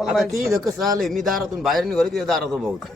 आम्हाला आता ती इथं कसं आलंय मी दारातून बाहेर निघालो की दारात उभा होतो.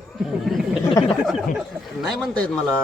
नाही म्हणता येत मला.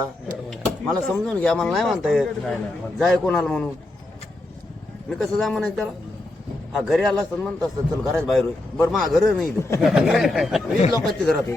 मला समजून घ्या मला नाही म्हणता येत. जाय कोणाला म्हणून. मी कसं जा म्हणायचं त्याला? हा घरी आला असतात म्हणत असतात चल घराच बाहेर होय. बरं मा घर नाही इथं. मी लोकांच्या घरात आहे.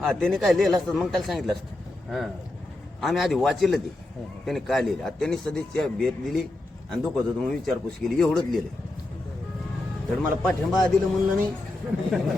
हा त्याने काय लिहिलं असतं मग त्याला सांगितलं असतं. हां. आम्ही आधी वाचलं ते. त्याने काय लिहिलं? आता त्यांनी सदिच्छा भेट दिली. आणि दुखत होतं मग विचारपूस केली एवढंच लिहिलं तर मला पाठिंबा दिलं म्हणलं नाही.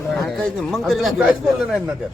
आणि काहीच नाही मग तरी काहीच ना त्यात.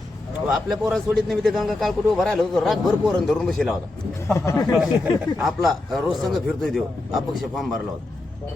आपल्या पोरा सोडीत नाही मी ते गंगा काळकुट उभा राहिलो होतो रातभर पोरण धरून बसला होता. आपला रोज संघ फिरतोय देव अपक्ष फॉर्म भरला होता.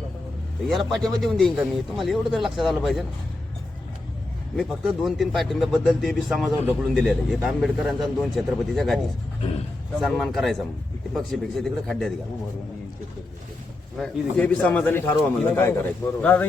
तर याला पाठिंबा देऊन देईन का मी? तुम्हाला एवढं तर लक्षात आलं पाहिजे ना. मी फक्त दोन तीन पाठिंब्याबद्दल ते बी समाजावर ढकलून दिलेलं आहे. एक आंबेडकरांचा आणि दोन छत्रपतीच्या गाठीचा सन्मान करायचा मग. ते पक्षीपेक्षा तिकडे खड्ड्यात घ्या. नाही ते बी समाजाने ठरवा म्हणलं काय करायचं? दादा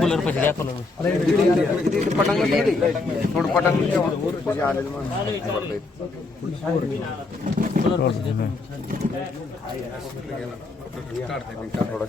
कूलर पैसे द्या कूलर? थोडं ठेवा.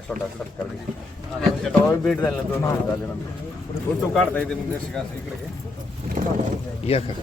छोटा तेव्हा भेट झाली दोन झाल्यानंतर फोटो काढता येते मग दर्शक असं इकडे. घे. या का?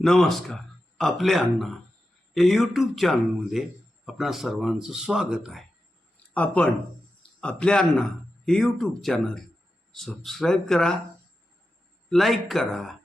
नमस्कार. आपले अण्णा या यूट्यूब चॅनलमध्ये आपणा सर्वांचं स्वागत आहे. आपण आपले अण्णा हे यूट्यूब चॅनल सबस्क्राईब करा लाईक करा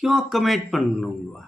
किंवा कमेंट पण नोंदवा.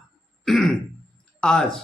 आज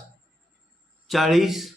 चाळीस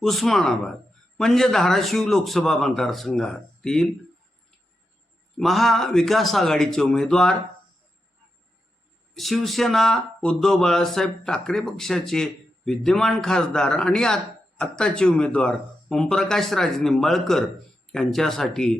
उस्मानाबाद म्हणजे धाराशिव लोकसभा मतदारसंघातील महाविकास आघाडीचे उमेदवार शिवसेना उद्धव बाळासाहेब ठाकरे पक्षाचे विद्यमान खासदार आणि आत आत्ताचे उमेदवार ओमप्रकाश राज निंबाळकर यांच्यासाठी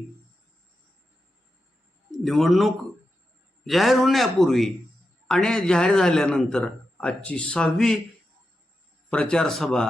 निवडणूक जाहीर होण्यापूर्वी आणि जाहीर झाल्यानंतर आजची सहावी प्रचारसभा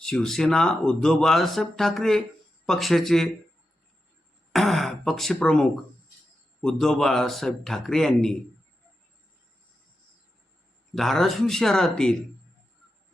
शिवसेना उद्धव बाळासाहेब ठाकरे पक्षाचे पक्षप्रमुख उद्धव बाळासाहेब ठाकरे यांनी धाराशिव शहरातील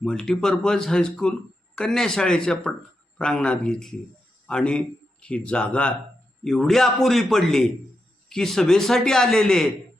मल्टीपर्पज हायस्कूल कन्या शाळेच्या प्र प्रांगणात घेतली. आणि ही जागा एवढी अपुरी पडली की सभेसाठी आलेले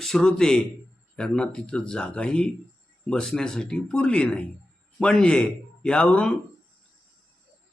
श्रोते यांना तिथं जागाही बसण्यासाठी पुरली नाही. म्हणजे यावरून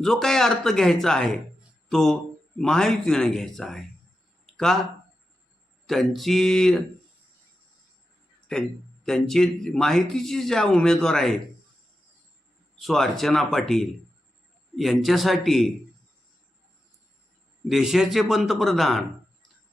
जो काही अर्थ घ्यायचा आहे तो महायुतीने घ्यायचा आहे. का? त्यांची त्यां- त्यांची माहितीची ज्या उमेदवार आहेत सो अर्चना पाटील यांच्यासाठी देशाचे पंतप्रधान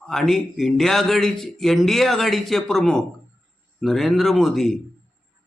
आणि इंडिया आघाडीचे एन डी ए आघाडीचे प्रमुख नरेंद्र मोदी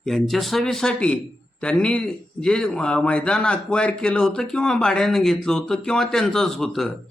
यांच्या सभेसाठी त्यांनी जे मैदान अक्वायर केलं होतं किंवा भाड्यानं घेतलं होतं किंवा त्यांचंच होतं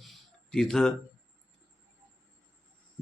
तिथं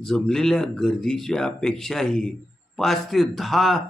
जमलेल्या गर्दीच्या पेक्षाही पाच ते दहा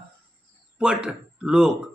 पट लोक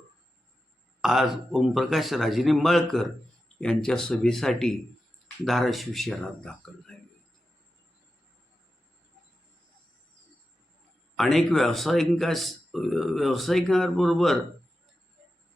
आज ओमप्रकाश राजेनिंबाळकर यांच्या सभेसाठी धाराशिव शहरात दाखल झाले अनेक व्यावसायिका व्यावसायिकांबरोबर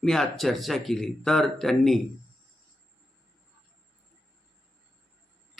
मी आज चर्चा केली. तर त्यांनी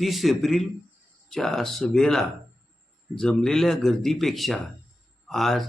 तीस एप्रिलच्या सभेला जमलेल्या गर्दीपेक्षा आज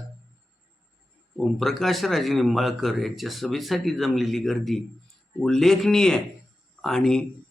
ओमप्रकाश राजे निंबाळकर यांच्या सभेसाठी जमलेली गर्दी उल्लेखनीय आणि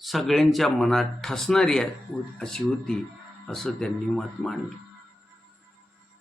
सगळ्यांच्या मनात ठसणारी आहे- अशी होती असं त्यांनी मत मांडलं.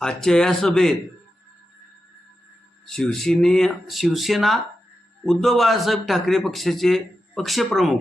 आजच्या या सभेत शिवसेने शिवसेना उद्धव बाळासाहेब ठाकरे पक्षाचे पक्षप्रमुख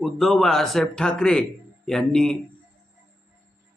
उद्धव बाळासाहेब ठाकरे यांनी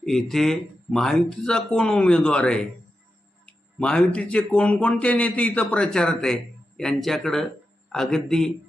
येथे महायुतीचा कोण उमेदवार आहे? महायुतीचे कोणकोणते नेते इथं प्रचारात आहे? यांच्याकडं अगदी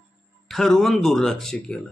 ठरवून दुर्लक्ष केलं.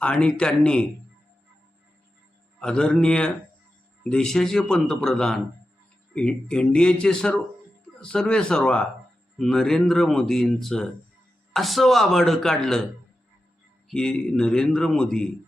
आणि त्यांनी आदरणीय देशाचे पंतप्रधान एन डी एचे सर्व सर्वे सर्वा नरेंद्र मोदींचं असं वाभाडं काढलं की नरेंद्र मोदी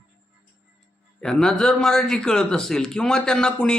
यांना जर मराठी कळत असेल किंवा त्यांना कुणी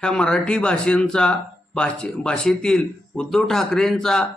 ह्या मराठी भाषेंचा भाषे भाषेतील उद्धव ठाकरेंचा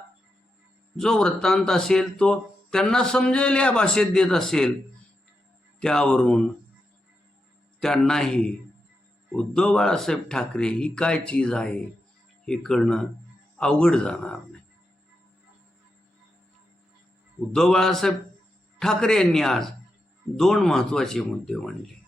जो वृत्तांत असेल तो त्यांना समजेल या भाषेत देत असेल त्यावरून त्यांनाही उद्धव बाळासाहेब ठाकरे ही काय चीज आहे हे कळणं अवघड जाणार नाही. उद्धव बाळासाहेब ठाकरे यांनी आज दोन महत्त्वाचे मुद्दे मांडले.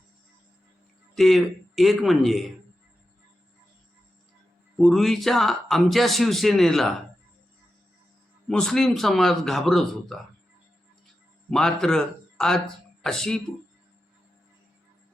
ते एक म्हणजे पूर्वीच्या आमच्या शिवसेनेला मुस्लिम समाज घाबरत होता. मात्र आज अशी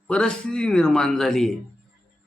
परिस्थिती निर्माण झाली आहे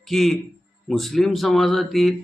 की मुस्लिम समाजातील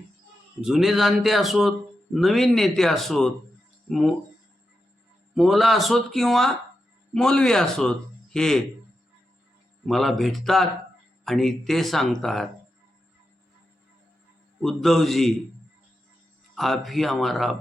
जुने जाणते असोत नवीन नेते असोत मो मोला असोत किंवा मौलवी असोत हे मला भेटतात. आणि ते सांगतात उद्धवजी आप ही हमारा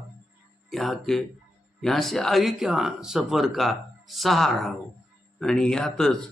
यहाँ के यहाँ से आगे क्या सफर का सहारा हो? आणि यातच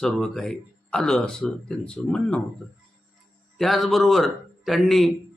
सर्व काही आलं असं त्यांचं म्हणणं होतं. त्याचबरोबर त्यांनी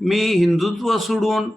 मी हिंदुत्व सोडून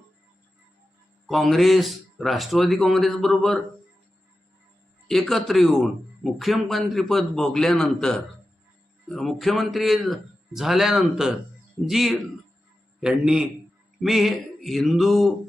काँग्रेस राष्ट्रवादी काँग्रेसबरोबर एकत्र येऊन मुख्यमंत्रीपद भोगल्यानंतर मुख्यमंत्री झाल्यानंतर जी यांनी मी हिंदू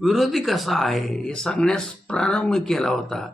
विरोधी कसा आहे हे सांगण्यास प्रारंभ केला होता.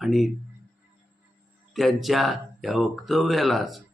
आणि त्यांच्या या वक्तव्यालाच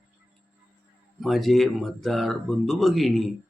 माझे मतदार बंधू भगिनी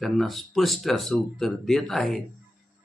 त्यांना स्पष्ट असं उत्तर देत आहेत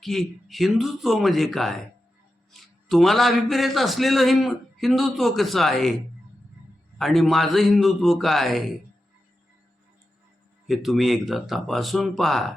की हिंदुत्व म्हणजे काय? तुम्हाला अभिप्रेत असलेलं हिं हिंदुत्व कसं आहे? आणि माझं हिंदुत्व काय आहे? हे तुम्ही एकदा तपासून पहा.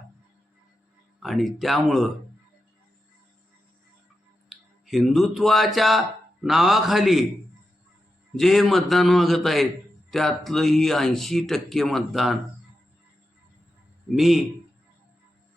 आणि त्यामुळं हिंदुत्वाच्या नावाखाली जे हे मतदान मागत आहेत त्यातलंही ऐंशी टक्के मतदान मी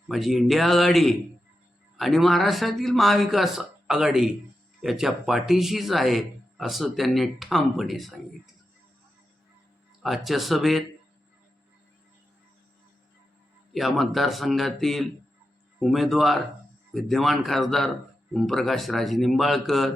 माझी इंडिया आघाडी आणि महाराष्ट्रातील महाविकास आघाडी याच्या पाठीशीच आहे असं त्यांनी ठामपणे सांगितलं. आजच्या सभेत या मतदारसंघातील उमेदवार विद्यमान खासदार ओमप्रकाश राजनिंबाळकर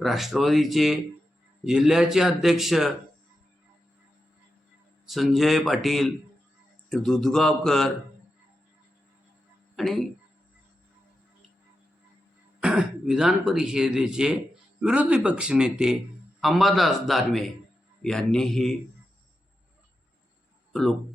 राष्ट्रवादीचे जिल्ह्याचे अध्यक्ष संजय पाटील दुधगावकर आणि विधान परिषदेचे विरोधी पक्षनेते अंबादास दानवे यांनीही लोक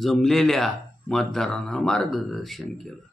जमलेल्या मतदारांना मार्गदर्शन केलं.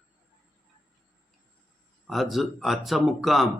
आज आजचा मुक्काम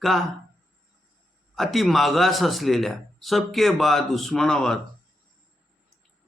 का? अति मागास असलेल्या सबके बाद उस्मानाबाद.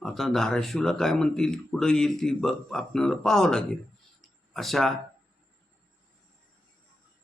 आता धाराशिवला काय म्हणतील कुठं येईल ती ब आपल्याला पाहावं लागेल. अशा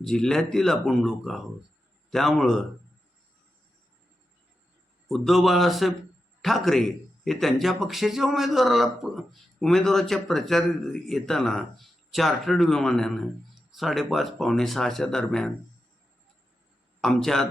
जिल्ह्यातील आपण लोक आहोत. त्यामुळं उद्धव बाळासाहेब ठाकरे हे त्यांच्या पक्षाच्या उमेदवाराला उमेदवाराच्या प्रचार येताना चार्टर्ड विमानानं साडेपाच पावणे सहाच्या दरम्यान आमच्या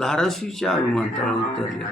धाराशिवच्या विमानतळावर उतरले.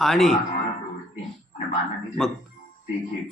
आणि मग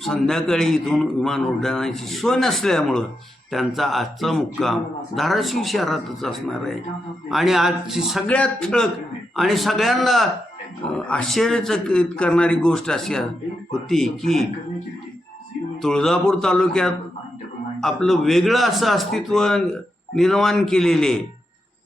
संध्याकाळी इथून विमान उड्डाणाची सोय नसल्यामुळं त्यांचा आजचा मुक्काम धाराशिव शहरातच असणार आहे. आणि आजची सगळ्यात ठळक आणि सगळ्यांना आश्चर्यचकित करणारी गोष्ट अशी होती की तुळजापूर तालुक्यात आपलं वेगळं असं अस्तित्व निर्माण केलेले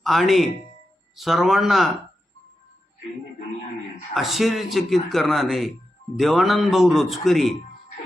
आणि सर्वांना आश्चर्यचकित करणारे देवानंद भाऊ रोचकरी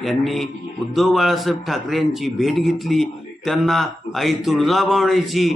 यांनी उद्धव बाळासाहेब ठाकरे यांची भेट घेतली. त्यांना आई तुळजाभवानीची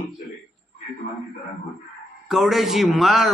कवड्याची माळ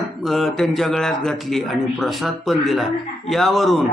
त्यांच्या गळ्यात घातली आणि प्रसाद पण दिला. यावरून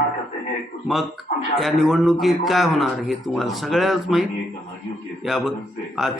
मग या निवडणुकीत काय होणार हे तुम्हाला सगळ्याच माहीत. याबद्दल आज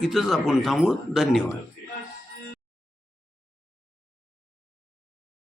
इथंच आपण थांबू. धन्यवाद.